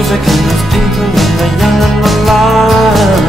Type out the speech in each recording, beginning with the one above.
music and there's people in the yard. young and alive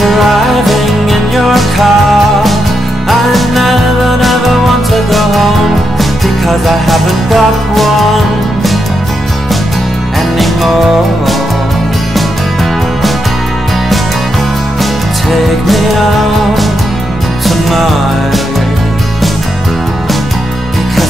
Driving in your car I never, never want to go home Because I haven't got one Anymore Take me out tonight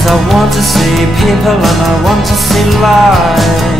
I want to see people and I want to see light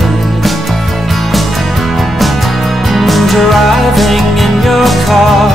Driving in your car.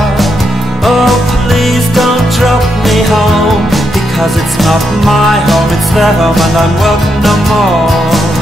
Oh please don't drop me home Because it's not my home, it's their home And I'm welcome no more.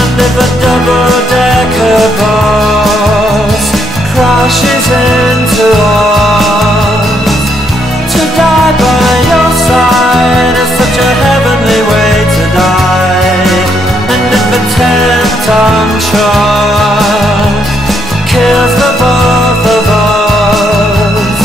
And if a double-decker die by your side. Is such a heavenly way to die. And if Kills both of us.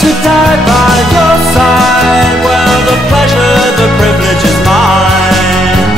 To die by your side Well, the pleasure, the privilege is mine.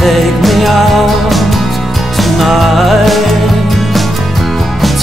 Take me out tonight.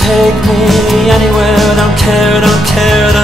Take me anywhere, don't care, don't care, don't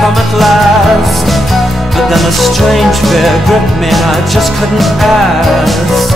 come at last. But then a strange fear gripped me and I just couldn't ask.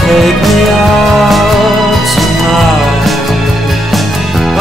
Take me out tonight.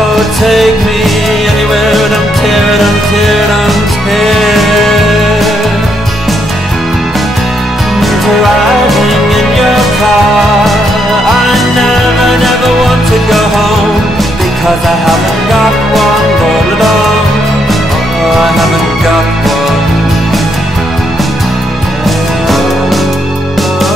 Oh, take me anywhere and I'm teared, I'm teared, I'm teared Driving in your car. Cause I